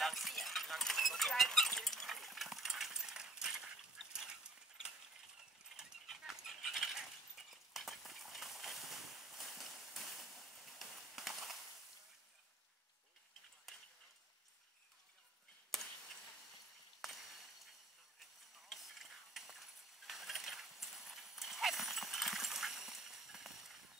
Lancia. Lancia.